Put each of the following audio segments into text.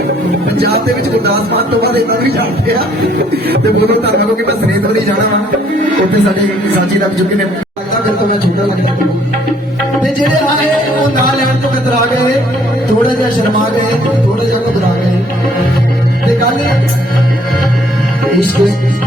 ਪੰਜਾਬ ਦੇ ਵਿੱਚ ਗੁਰਦਾਸ ਮਾਨ ਤੋਂ ਬਾਅਦ ਇਹਨਾਂ ਵੀ ਜਾਣਦੇ ਆ ਤੇ ਬੋਲੋ ਧਰਮ ਕੋ ਮੈਂ ਸਨੇਤ ਵਰੀ ਜਾਣਾ ਵਾ। ਉੱਥੇ ਸਾਡੇ ਸਾਚੀ ਲੱਗ ਚੁੱਕੇ ਨੇ। ਲੱਗਦਾ ਫਿਰ ਤੋਂ ਮੈਂ ਛੋਟਾ ਲੱਗਦਾ ਤੇ ਜਿਹੜੇ ਆਏ, ਉਹ ਨਾਂ ਲੈਣ ਤੋਂ ਕਤਰਾ ਗਏ ਥੋੜਾ ਜਿਹਾ ਸ਼ਰਮਾ ਗਏ ਥੋੜਾ ਜਿਹਾ ਘਬਰਾ ਗਏ। ਤੇ ਗੱਲ ਇਸ਼ਕ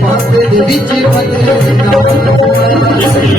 ਪਾਪੇ ਦੇ ਵਿੱਚ ਫਤਿਹ ਤੇ ਬਾਬਾ ਜੀ ਤੁਹਾਨੂੰ ਸਮਝ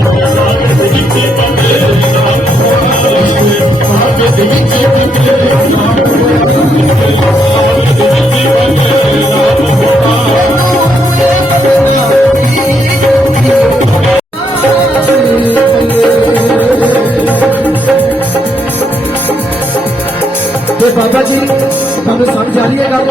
ਆ ਰਹੀ ਹੈ ਗੱਲ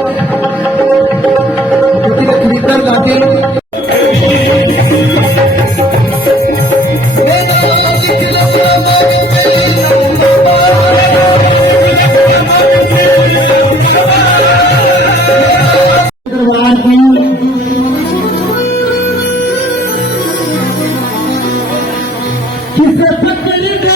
ਕਿਉਂਕਿ ਇਹ ਖਰੀਦਣ ਲੱਗੇ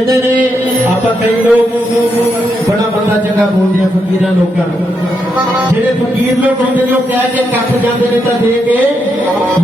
ਕਹਿੰਦੇ ਨੇ, ਆਪਾਂ ਕਈ ਲੋਕ ਬੜਾ ਬੰਦਾ ਚੰਗਾ ਬੋਲਦੇ ਆ ਫਕੀਰਾਂ ਲੋਕਾਂ ਨੂੰ। ਜਿਹੜੇ ਫਕੀਰ ਲੋਕ ਹੁੰਦੇ ਨੇ, ਉਹ ਕਹਿ ਕੇ ਕੱਟ ਜਾਂਦੇ ਨੇ ਤਾਂ ਦੇ ਕੇ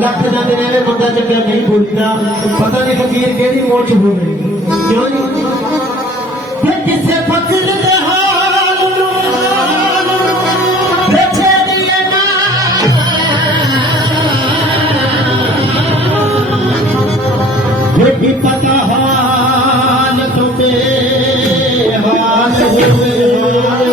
ਲੱਖ ਜਾਂਦੇ ਨੇ ਇਹ ਬੰਦਾ ਚੰਗਾ ਨਹੀਂ ਬੋਲਦਾ। ਪਤਾ ਨਹੀਂ ਫਕੀਰ ਕਿਹੜੀ ਮੋਚ ਹੋਵੇ ਕਿਉਂ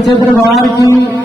सच्चे दरबार की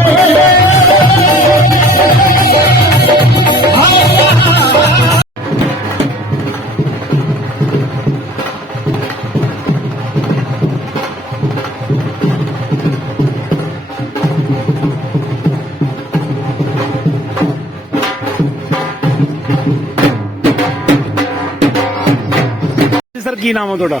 ਕੀ ਨਾਮ ਹੈ ਤੁਹਾਡਾ?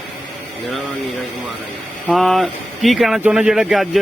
ਮੇਰਾ ਨਾਮ ਨੀਰਜ ਕੁਮਾਰ ਹੈ ਜੀ। ਹਾਂ ਕੀ ਕਹਿਣਾ ਚਾਹੁੰਦੇ ਜਿਹੜਾ ਕਿ ਅੱਜ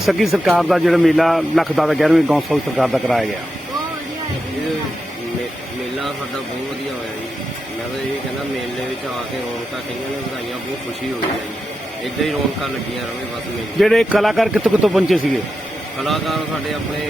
ਸੱਗੀ ਸਰਕਾਰ ਦਾ ਜਿਹੜਾ ਮੇਲਾ ਲੱਖ ਦਾ 11ਵੀਂ ਗੌਂਸਲ ਸਰਕਾਰ ਦਾ ਕਰਾਇਆ ਗਿਆ? ਇਹ ਮੇ- ਮੇਲਾ ਸਾਡਾ ਬਹੁਤ ਵਧੀਆ ਹੋਇਆ ਜੀ। ਮੈਂ ਤਾਂ ਇਹ ਕਹਿੰਦਾ ਮੇਲੇ ਵਿੱਚ ਆ ਕੇ ਰੌਣਕਾਂ ਕਈਆਂ ਨੇ ਵਧਾਈਆਂ ਬਹੁਤ ਖੁਸ਼ੀ ਹੋਈ ਹੈ ਜੀ। ਇੱਦਾਂ ਹੀ ਰੌਣਕਾਂ ਲੱਗੀਆਂ ਰਵੇ ਬਸ ਮੇਲੇ। ਜਿਹੜੇ ਕਲਾਕਾਰ ਕਿੱਥੋਂ ਕਿੱਥੋਂ ਪਹੁੰਚੇ ਸੀਗੇ? ਕਲਾਕਾਰ ਸਾਡੇ ਆਪਣੇ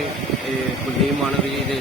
ਇਹ ਕੁਲਦੀਪ ਮਾਨਕ ਜੀ ਦੇ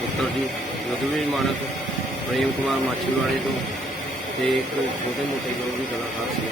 ਪੁੱਤਰ ਜੀ ਯਦੁਵੀਰ ਮਾਨਕ ਪ੍ਰੇਮ ਕੁਮਾਰ ਮਾਛੀਵਾੜੇ ਤੋਂ ਤੇ ਇੱਕ ਛੋਟੇ ਮੋਟੇ ਜੋ ਵੀ ਕਲਾਕਾਰ ਸੀ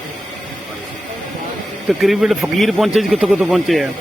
ਆਏ ਸੀ। ਤਕਰੀਬਨ ਫਕੀਰ ਪਹੁੰਚੇ ਜੀ ਕਿੱਥੋਂ ਕਿੱਥੋਂ ਪਹੁੰਚੇ ਆ?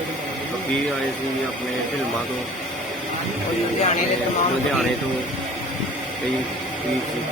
ਬਾਕੀ ਆਏ ਸੀ ਜੀ ਆਪਣੇ ਢਿਲਮਾ ਤੋਂ। ਤੇ ਲੁਧਿਆਣੇ ਤੋਂ ਕਈ ਕੀ ਸੀ।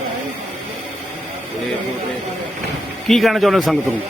ਨੇ। ਕੀ ਕਹਿਣਾ ਚਾਹੁੰਦੇ ਸੰਗਤ ਨੂੰ?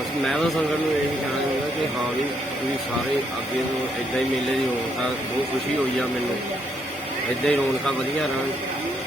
ਅਸ ਮੈਂ ਤਾਂ ਸੰਗਤ ਨੂੰ ਇਹ ਕਹਿਣਾ ਚਾਹੁੰਦਾ ਕਿ ਹਾਂ ਵੀ ਤੁਸੀਂ ਸਾਰੇ ਅੱਗੇ ਤੋਂ ਇਦਾਂ ਹੀ ਮੇਲੇ ਦੀ ਰੌਣਕਾਂ ਬਹੁਤ ਖੁਸ਼ੀ ਹੋਈ ਆ ਮੈਨੂੰ। ਇਦਾਂ ਹੀ ਰੌਣਕਾਂ ਵਧੀਆ ਰਹਿਣ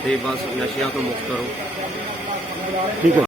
ਤੇ ਬਸ ਨਸ਼ਿਆਂ ਤੋਂ ਮੁਕਤ ਰਹੋ। ਠੀਕ ਹੈ।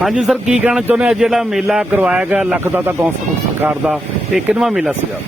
ਹਾਂਜੀ ਸਰ ਕੀ ਕਹਿਣਾ ਚਾਹੁੰਦੇ ਆ? ਜਿਹੜਾ ਮੇਲਾ ਕਰਵਾਇਆ ਗਿਆ ਲੱਖ ਦਾ ਤਾਂ ਗੌਂਸਲ ਸਰਕਾਰ ਦਾ ਇਹ ਕਿੰਨਵਾਂ ਮੇਲਾ ਸੀਗਾ?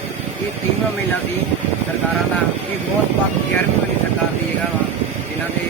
ਇਹ ਤੀਨੋਂ ਮੇਲਾ ਸੀ ਸਰਕਾਰਾਂ ਦਾ। ਇਹ ਬਹੁਤ ਵਕਤ 11ਵੀਂ ਵਾਲੀ ਸਰਕਾਰ ਦੀ ਹੈਗਾ ਵਾ ਜਿਨ੍ਹਾਂ ਦੇ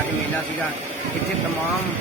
ਅੱਜ ਮੇਲਾ ਸੀਗਾ। ਇੱਥੇ ਤਮਾਮ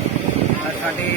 ਸਾਡੇ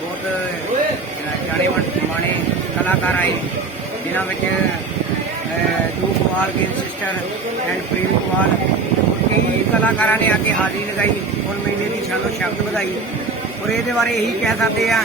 ਬਹੁਤ ਜਾਣੇ ਮਾਣੇ ਕਲਾਕਾਰ ਆਏ ਜਿਨ੍ਹਾਂ ਵਿੱਚ ਅ, ਕੁਮਾਰ ਗਿਲ ਸਿਸਟਰ ਐਂਡ ਪ੍ਰੇਮ ਕੁਮਾਰ। ਹੋਰ ਕਈ ਕਲਾਕਾਰਾਂ ਨੇ ਆ ਕੇ ਹਾਜ਼ਰੀ ਲਗਾਈ। ਔਰ ਮੇਲੇ ਦੀ ਸ਼ਾਨੋ ਸ਼ਬਦ ਵਧਾਈ। ਔਰ ਇਹਦੇ ਬਾਰੇ ਇਹੀ ਕਹਿ ਸਕਦੇ ਆ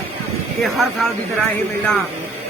ਕਿ ਹਰ ਸਾਲ ਦੀ ਤਰ੍ਹਾਂ ਇਹ ਮੇਲਾ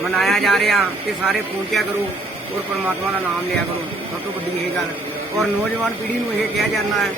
ਮਨਾਇਆ ਜਾ ਰਿਹਾ ਤੇ ਸਾਰੇ ਪਹੁੰਚਿਆ ਕਰੋ ਔਰ ਪਰਮਾਤਮਾ ਦਾ ਨਾਮ ਲਿਆ ਕਰੋ। ਸਭ ਤੋਂ ਵੱਡੀ ਇਹ ਗੱਲ। ਔਰ ਨੌਜਵਾਨ ਪੀੜ੍ਹੀ ਨੂੰ ਇਹ ਕਿਹਾ ਜਾਂਦਾ ਹੈ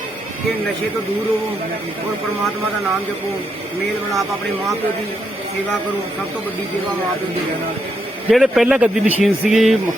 ਕਿ ਨਸ਼ੇ ਤੋਂ ਦੂਰ ਰਹੋ ਔਰ ਪਰਮਾਤਮਾ ਦਾ ਨਾਮ ਜਪੋ। ਮੇਲ ਮਿਲਾਪ ਆਪਣੇ ਮਾਂ ਪਿਓ ਦੀ ਸੇਵਾ ਕਰੋ। ਸਭ ਤੋਂ ਵੱਡੀ ਸੇਵਾ ਮਾਂ ਪਿਓ ਦੀ ਹੈ। ਜਿਹੜੇ ਪਹਿਲਾਂ ਗੱਦੀ ਨਸ਼ੀਨ ਸੀਗੀ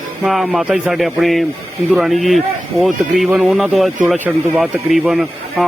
ਮਾਤਾ ਜੀ ਸਾਡੇ ਆਪਣੇ ਹਿੰਦੂ ਰਾਣੀ ਜੀ, ਉਹ ਤਕਰੀਬਨ ਉਹਨਾਂ ਤੋਂ ਚੋਲਾ ਛੱਡਣ ਤੋਂ ਬਾਅਦ ਤਕਰੀਬਨ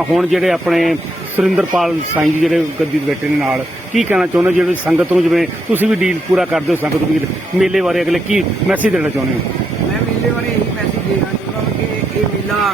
ਹੁਣ ਜਿਹੜੇ ਆਪਣੇ ਸੁਰਿੰਦਰਪਾਲ ਸਾਈਂ ਜੀ ਜਿਹੜੇ ਗੱਦੀ ਤੇ ਬੈਠੇ ਨੇ ਨਾਲ, ਕੀ ਕਹਿਣਾ ਚਾਹੁੰਦੇ ਜਿਹੜੇ ਸੰਗਤ ਨੂੰ ਜਿਵੇਂ ਤੁਸੀਂ ਵੀ ਡੀਲ ਪੂਰਾ ਕਰਦੇ ਹੋ ਸੰਗਤ ਨੂੰ ਮੇਲੇ ਬਾਰੇ ਅਗਲੇ ਕੀ ਮੈਸੇਜ ਦੇਣਾ ਚਾਹੁੰਦੇ ਹੋ? ਮੈਂ ਮੇਲੇ ਬਾਰੇ ਇਹੀ ਮੈਸੇਜ ਦੇਣਾ ਚਾਹੁੰਦਾ ਕਿ ਇਹ ਮੇਲਾ,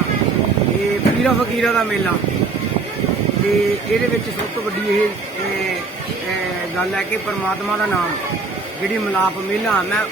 ਇਹ ਫਕੀਰਾ ਫਕੀਰਾ ਦਾ ਮੇਲਾ। ਤੇ ਇਹਦੇ ਵਿੱਚ ਸਭ ਤੋਂ ਵੱਡੀ ਇਹ ਗੱਲ ਹੈ ਕਿ ਪਰਮਾਤਮਾ ਦਾ ਨਾਮ। ਜਿਹੜੀ ਮਲਾਪ ਮੇਲਾ ਮੈਂ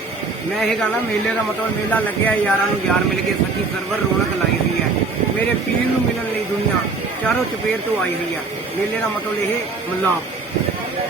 ਮੈਂ ਇਹ ਆ ਮੇਲੇ ਦਾ ਮਤਲਬ ਮੇਲਾ ਲੱਗਿਆ ਯਾਰਾਂ ਨੂੰ ਯਾਰ ਮਿਲ ਕੇ ਸੱਚੀ ਸਰਵਰ ਰੌਣਕ ਲਾਈ ਹੋਈ ਹੈ। ਮੇਰੇ ਪੀਰ ਨੂੰ ਮਿਲਣ ਲਈ ਦੁਨੀਆ ਚਾਰੋਂ ਚਪੇਰ ਤੋਂ ਆਈ ਹੋਈ ਹੈ। ਮੇਲੇ ਦਾ ਮਤਲਬ ਇਹ ਮਲਾਪ।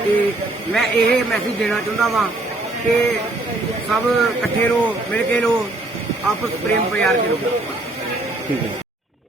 ਤੇ ਮੈਂ ਇਹ ਮੈਸੇਜ ਦੇਣਾ ਚਾਹੁੰਦਾ ਵਾਂ ਕਿ ਸਭ ਇਕੱਠੇ ਰਹੋ ਮਿਲ ਕੇ ਰਹੋ ਆਪਸ ਪ੍ਰੇਮ ਪਿਆਰ ਚ ਰਹੋ ਠੀਕ ਹੈ।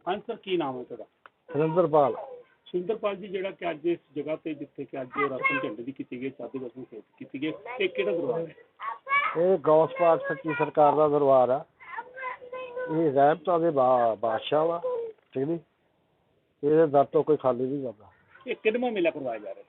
ਹਾਂਜੀ ਸਰ ਕੀ ਨਾਮ ਹੈ ਤੁਹਾਡਾ? ਸੁਰਿੰਦਰਪਾਲ ਸੁਰਿੰਦਰਪਾਲ ਜੀ ਜਿਹੜਾ ਕਿ ਅੱਜ ਇਸ ਜਗ੍ਹਾ ਤੇ ਜਿੱਥੇ ਕਿ ਅੱਜ ਰਸਮ ਝੰਡੇ ਦੀ ਕੀਤੀ ਗਈ ਸਾਦੀ ਰਸਮ ਕੀਤੀ ਗਈ ਇਹ ਕਿਹੜਾ ਗੁਰਦੁਆਰਾ ਹੈ? ਇਹ ਗੌਸ ਪਾਕ ਸੱਚੀ ਸਰਕਾਰ ਦਾ ਦਰਬਾਰ ਆ। ਇਹ ਰਹਿਮਤਾਂ ਦੇ ਬਾ- ਬਾਦਸ਼ਾਹ ਵਾ ਠੀਕ ਨੀ? ਇਹਦੇ ਦਰ ਤੋਂ ਕੋਈ ਖਾਲੀ ਨਹੀਂ ਜਾਂਦਾ। ਇਹ ਕਿੰਨਵਾਂ ਮੇਲਾ ਕਰਵਾਇਆ ਜਾ ਰਿਹਾ?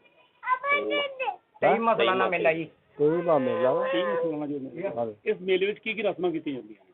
ਹੈ ਕਈ ਮਸਲਾ ਨਾ ਮਿਲਿਆ ਜੀ। ਕੋਈ ਨਾ ਮੇਲਾ ਵਾ। ਕੀ ਮਸਲਾ ਜੋ ਹਾਂਜੀ। ਇਸ ਮੇਲੇ ਵਿੱਚ ਕੀ ਕੀ ਰਸਮਾਂ ਕੀਤੀਆਂ ਜਾਂਦੀਆਂ ਨੇ?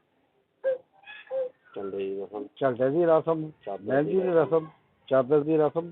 ਚੰਡੇ ਜੀ ਹੁਣ ਝੰਡੇ ਦੀ ਰਸਮ। ਮਹਿੰਦੀ ਦੀ ਰਸਮ। ਚਾਦਰ ਦੀ ਰਸਮ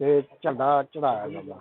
ਤੇ ਝੰਡਾ ਚੜਾਇਆ ਜਾਂਦਾ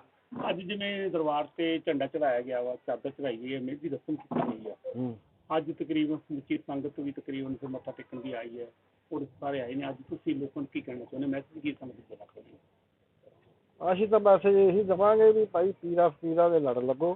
ਅੱਜ ਜਿਵੇਂ ਦਰਬਾਰ ਤੇ ਝੰਡਾ ਚੜਾਇਆ ਗਿਆ ਵਾ ਚਾਦਰ ਚੜਾਈ ਗਈ ਹੈ ਮਹਿੰਦੀ ਰਸਮ ਕੀਤੀ ਗਈ ਆ। ਹੂੰ। ਅੱਜ ਤਕਰੀਬਨ ਸਮੁੱਚੀ ਸੰਗਤ ਵੀ ਤਕਰੀਬਨ ਫਿਰ ਮੱਥਾ ਟੇਕਣ ਵੀ ਆਈ ਹੈ ਔਰ ਸਾਰੇ ਆਏ ਨੇ। ਅੱਜ ਤੁਸੀਂ ਲੋਕਾਂ ਨੂੰ ਕੀ ਕਹਿਣਾ ਚਾਹੁੰਦੇ ਮੈਸੇਜ ਕੀ ਸਮਝ ਰੱਖਦੇ ਹੋ? ਅਸੀਂ ਤਾਂ ਮੈਸੇਜ ਇਹੀ ਦਵਾਂਗੇ ਵੀ ਭਾਈ ਪੀਰਾ ਫਕੀਰਾਂ ਦੇ ਲੜ ਲੱਗੋ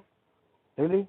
ਠੀਕ ਨੀ?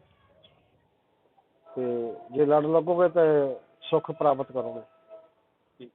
ਤੇ ਜੇ ਲੜ ਲੱਗੋਗੇ ਤੇ ਸੁੱਖ ਪ੍ਰਾਪਤ ਕਰੋਗੇ।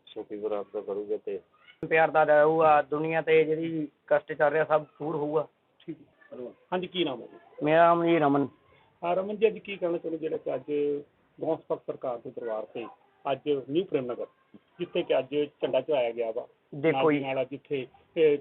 ਸੁਖੀ ਬਰਾਬਰ ਕਰੂਗੇ ਤੇ ਪਿਆਰ ਦਾ ਰਹੂਗਾ ਦੁਨੀਆ ਤੇ ਜਿਹੜੀ ਕਸ਼ਟ ਚੱਲ ਰਿਹਾ ਸਭ ਦੂਰ ਹੋਊਗਾ। ਠੀਕ ਹੈ ਧੰਨਵਾਦ। ਹਾਂਜੀ ਕੀ ਨਾਮ ਹੈ ਜੀ? ਮੇਰਾ ਨਾਮ ਜੀ ਰਮਨ। ਹਾਂ ਰਮਨ ਜੀ ਅੱਜ ਕੀ ਕਹਿਣਾ ਚਾਹੁੰਦੇ ਜਿਹੜਾ ਕਿ ਅੱਜ ਗੌਂਸਪਤ ਸਰਕਾਰ ਦੇ ਦਰਬਾਰ ਤੇ ਅੱਜ ਨਿਊ ਪ੍ਰੇਮ ਨਗਰ ਜਿੱਥੇ ਕਿ ਅੱਜ ਝੰਡਾ ਚੜਾਇਆ ਗਿਆ ਵਾ। ਦੇਖੋ ਨਾਲ ਦੀ ਜੀ। ਨਾਲ ਅੱਜ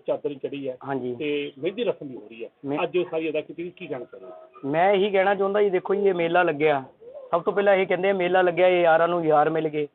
ਚਾਦਰ ਚੜੀ ਹੈ ਹਾਂਜੀ। ਤੇ ਮਹਿੰਦੀ ਰਸਮ ਵੀ ਹੋ ਰਹੀ ਹੈ। ਮੈਂ- ਅੱਜ ਉਹ ਸਾਰੀ ਅਦਾ ਕੀਤੀ ਕੀ ਕਹਿਣਾ ਚਾਹੁੰਦੇ ਮੈਂ ਇਹੀ ਕਹਿਣਾ ਚਾਹੁੰਦਾ ਜੀ ਦੇਖੋ ਜੀ ਇਹ ਮੇਲਾ ਲੱਗਿਆ। ਸਭ ਤੋਂ ਪਹਿਲਾਂ ਇਹ ਕਹਿੰਦੇ ਆ ਮੇਲਾ ਲੱਗਿਆ ਇਹ ਯਾਰਾਂ ਨੂੰ ਯਾਰ ਮਿਲ ਗਏ।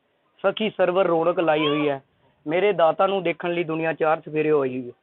ਸਖੀ ਸਰਵਰ ਰੌਣਕ ਲਾਈ ਹੋਈ ਹੈ। ਮੇਰੇ ਦਾਤਾ ਨੂੰ ਦੇਖਣ ਲਈ ਦੁਨੀਆ ਚਾਰ ਸਫੇਰੇ ਹੋਈ ਹੋਈ ਹੈ।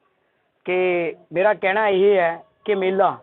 ਕਿ ਮੇਰਾ ਕਹਿਣਾ ਇਹ ਹੈ ਕਿ ਮੇਲਾ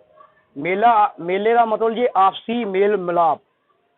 ਮੇਲਾ, ਮੇਲੇ ਦਾ ਮਤਲਬ ਜੀ ਆਪਸੀ ਮੇਲ ਮਿਲਾਪ,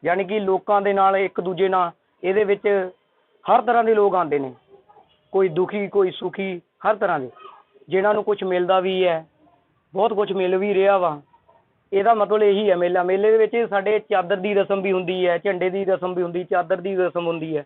ਯਾਨੀ ਕਿ ਲੋਕਾਂ ਦੇ ਨਾਲ ਇੱਕ ਦੂਜੇ ਨਾਲ, ਇਹਦੇ ਵਿੱਚ ਹਰ ਤਰ੍ਹਾਂ ਦੇ ਲੋਕ ਆਉਂਦੇ ਨੇ। ਕੋਈ ਦੁਖੀ, ਕੋਈ ਸੁਖੀ, ਹਰ ਤਰ੍ਹਾਂ ਦੇ। ਜਿਨ੍ਹਾਂ ਨੂੰ ਕੁਝ ਮਿਲਦਾ ਵੀ ਹੈ, ਬਹੁਤ ਕੁਝ ਮਿਲ ਵੀ ਰਿਹਾ ਵਾ। ਇਹਦਾ ਮਤਲਬ ਇਹੀ ਹੈ ਮੇਲਾ। ਮੇਲੇ ਦੇ ਵਿੱਚ ਸਾਡੇ ਚਾਦਰ ਦੀ ਰਸਮ ਵੀ ਹੁੰਦੀ ਹੈ, ਝੰਡੇ ਦੀ ਰਸਮ ਵੀ ਹੁੰਦੀ, ਚਾਦਰ ਦੀ ਰਸਮ ਹੁੰਦੀ ਹੈ।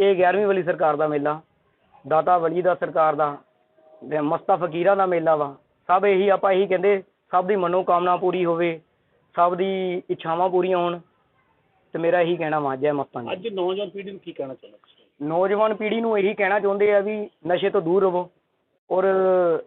ਇਹ 11ਵੀਂ ਵਾਲੀ ਸਰਕਾਰ ਦਾ ਮੇਲਾ। ਦਾਤਾ ਵਲੀ ਦਾ ਸਰਕਾਰ ਦਾ ਤੇ ਮਸਤਾ ਫਕੀਰਾਂ ਦਾ ਮੇਲਾ ਵਾ। ਸਭ ਇਹੀ ਆਪਾਂ ਇਹੀ ਕਹਿੰਦੇ ਸਭ ਦੀ ਮਨੋਕਾਮਨਾ ਪੂਰੀ ਹੋਵੇ ਸਭ ਦੀ ਇੱਛਾਵਾਂ ਪੂਰੀਆਂ ਹੋਣ। ਤੇ ਮੇਰਾ ਇਹੀ ਕਹਿਣਾ ਵਾ ਜੈ ਮਸਤਾਂ ਅੱਜ ਨੌਜਵਾਨ ਪੀੜ੍ਹੀ ਨੂੰ ਕੀ ਕਹਿਣਾ ਚਾਹੁੰਦੇ ਨੌਜਵਾਨ ਪੀੜ੍ਹੀ ਨੂੰ ਇਹੀ ਕਹਿਣਾ ਚਾਹੁੰਦੇ ਆ ਵੀ ਨਸ਼ੇ ਤੋਂ ਦੂਰ ਰਹੋ। ਔਰ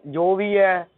ਜੋ ਵੀ ਹੈ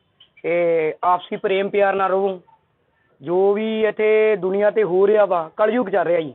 ਇਹ ਆਪਸੀ ਪ੍ਰੇਮ ਪਿਆਰ ਨਾਲ ਰਹੋ। ਜੋ ਵੀ ਇੱਥੇ ਦੁਨੀਆ ਤੇ ਹੋ ਰਿਹਾ ਵਾ ਕਲਯੁਗ ਚੱਲ ਰਿਹਾ ਜੀ।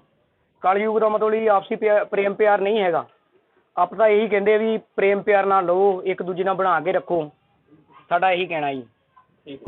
ਕਲਯੁਗ ਦਾ ਮਤਲਬ ਇਹ ਆਪਸੀ ਪਿਆ- ਪ੍ਰੇਮ ਪਿਆਰ ਨਹੀਂ ਹੈਗਾ। ਆਪ ਤਾਂ ਇਹੀ ਕਹਿੰਦੇ ਆ ਵੀ ਪ੍ਰੇਮ ਪਿਆਰ ਨਾਲ ਰਹੋ ਇੱਕ ਦੂਜੇ ਨਾਲ ਬਣਾ ਕੇ ਰੱਖੋ। ਸਾਡਾ ਇਹੀ ਕਹਿਣਾ ਜੀ।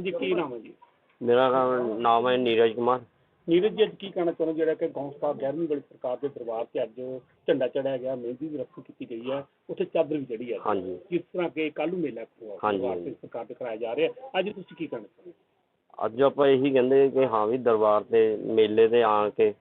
ਜੀ ਕੀ ਨਾਮ ਹੈ ਜੀ? ਮੇਰਾ ਨਾਮ- ਨਾਮ ਹੈ ਨੀਰਜ ਕੁਮਾਰ। ਨੀਰਜ ਜੀ ਅੱਜ ਕੀ ਕਹਿਣਾ ਚਾਹੁੰਦੇ ਜਿਹੜਾ ਕਿ ਗੌਂਸਪਾ 11ਵੀਂ ਵਾਲੀ ਸਰਕਾਰ ਦੇ ਦਰਬਾਰ ਤੇ ਅੱਜ ਝੰਡਾ ਚੜਾਇਆ ਗਿਆ ਮਹਿੰਦੀ ਦੀ ਰਸਮ ਕੀਤੀ ਗਈ ਹੈ ਉੱਥੇ ਚਾਦਰ ਵੀ ਚੜੀ ਹੈ। ਹਾਂਜੀ। ਕਿਸ ਤਰ੍ਹਾਂ ਕਿ ਕੱਲ੍ਹ ਨੂੰ ਮੇਲਾ ਹੋਇਆ ਹਾਂਜੀ, ਦਰਬਾਰ ਹਾਂਜੀ। ਤੇ ਸਰਕਾਰ ਤੇ ਕਰਾਇਆ ਜਾ ਰਿਹਾ ਅੱਜ ਤੁਸੀਂ ਕੀ ਕਹਿਣਾ ਚਾਹੁੰਦੇ ਅੱਜ ਆਪਾਂ ਇਹੀ ਕਹਿੰਦੇ ਕਿ ਹਾਂ ਵੀ ਦਰਬਾਰ ਤੇ ਮੇਲੇ ਤੇ ਆਣ ਕੇ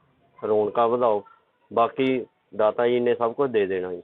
ਰੌਣਕਾਂ ਵਧਾਓ। ਬਾਕੀ ਦਾਤਾ ਜੀ ਨੇ ਸਭ ਕੁਝ ਦੇ ਦੇਣਾ ਜੀ।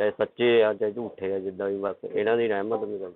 ਚਾਹੇ ਸੱਚੇ ਆ ਚਾਹੇ ਝੂਠੇ ਆ ਜਿੱਦਾਂ ਵੀ ਬਸ ਇਹਨਾਂ ਦੀ ਰਹਿਮਤ ਮਿਲੇ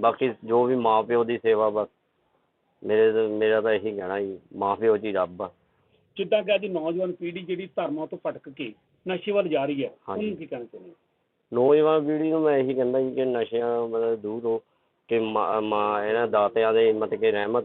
ਬਾਕੀ ਜੋ ਵੀ ਮਾਂ ਪਿਓ ਦੀ ਸੇਵਾ ਬਸ ਮੇਰੇ ਮੇਰਾ ਤਾਂ ਇਹੀ ਕਹਿਣਾ ਜੀ ਮਾਂ ਪਿਓ ਜੀ ਰੱਬ ਆ। ਜਿੱਦਾਂ ਕਿ ਅੱਜ ਨੌਜਵਾਨ ਪੀੜ੍ਹੀ ਜਿਹੜੀ ਧਰਮਾਂ ਤੋਂ ਭਟਕ ਕੇ ਨਸ਼ੇ ਵੱਲ ਜਾ ਰਹੀ ਹੈ ਹਾਂਜੀ। ਉਹਨੂੰ ਕੀ ਕਹਿਣਾ ਚਾਹੁੰਦੇ ਹੋ? ਨੌਜਵਾਨ ਪੀੜ੍ਹੀ ਨੂੰ ਮੈਂ ਇਹੀ ਕਹਿੰਦਾ ਜੀ ਕਿ ਨਸ਼ਿਆਂ ਮਤਲਬ ਦੂਰ ਹੋ ਕਿ ਮਾਂ ਮਾਂ ਇਹਨਾਂ ਦਾਤਿਆਂ ਦੇ ਮਤਲਬ ਕਿ ਰਹਿਮਤ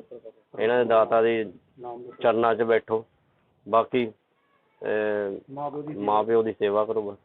ਇਹਨਾਂ ਦੇ ਦਾਤਾ ਦੀ ਚਰਨਾਂ 'ਚ ਬੈਠੋ। ਬਾਕੀ ਅਹ, ਮਾਂ ਪਿਓ ਦੀ ਸੇਵਾ ਕਰੋ ਬਸ।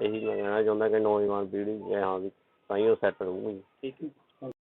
ਇਹੀ ਮੈਂ ਕਹਿਣਾ ਚਾਹੁੰਦਾ ਕਿ ਨੌਜਵਾਨ ਪੀੜ੍ਹੀ ਹੈ ਹਾਂ ਵੀ ਤਾਂ ਹੀ ਉਹ ਸੈੱਟ ਰਹੂਗੀ। ਠੀਕ ਹੈ